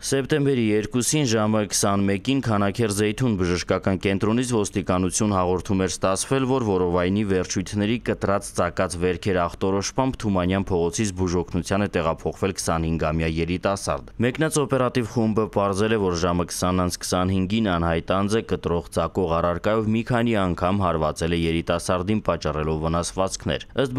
Սեպտեմբերի 2-ին ժամը 21-ին Քանաքեր Զեյթուն բժշկական կենտրոնից ոստիկանություն հաղորդում էր ստացվել, որ որովայնի վերջույթների կտրած ծակած վերքեր ախտորոշմամբ Թումանյան փողոցից բուժօգնության է տեղափոխվել 25-ամյա երիտասարդ։ Մեկնած օպերատիվ խումբը ողջել է, որ ժամը 20:25-ին անհայտ անձը կտրող ծակող առարկայով մի քանի անգամ հարվածել է երիտասարդին պատճառելով վնասվածքներ։ Ըստ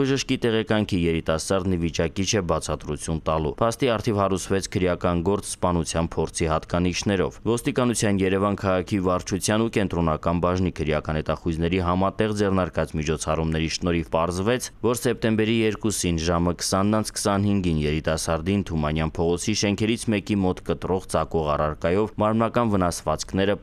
բժշկի տեղեկանքի երիտասարդն ի վիճակի չէ բացատրություն տալու։ Փաստի արդիվ հարուցվեց քրեական գործ սպանության կրթության փորձի հատկանիշներով։ Ոստիկանության Երևան քաղաքի վարչության ու կենտրոնական բաժնի քրեական հետախույզների համատեղ ձեռնարկած միջոցառումների շնորհիվ պարզվեց, որ սեպտեմբերի 2-ին ժամը 20:25-ին երիտասարդին Թումանյան փողոցի շենքերից մեկի մոտ կտրող ցակող առարկայով մարմնական վնասվածքները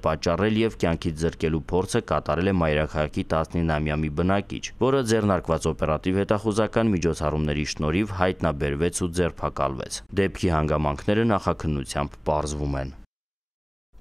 պատճառել եւ կյանքից զրկելու փորձը կատարել է Մայրաքաղաքի 19-ամյա մի բնակիչ, որը ձեռնարկված օպերատիվ հետախուզական միջոցառումների շնորհիվ հայտնաբերվեց ու ձերբակալվեց։ Դեպքի հանգամանքները նախաքննությամբ պարզվում են։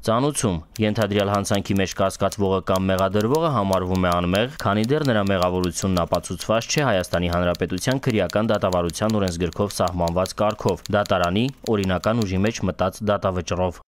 Ծանուցում. Ենթադրյալ հանցանքի մեջ կասկածվողը կամ մեղադրվողը համարվում է անմեղ, քանի դեռ նրա մեղավորությունն ապացուցված չէ Հայաստանի Հանրապետության քրեական դատավարության օրենսգրքով սահմանված կարգով՝ դատարանի օրինական ուժի մեջ մտած դատավճռով։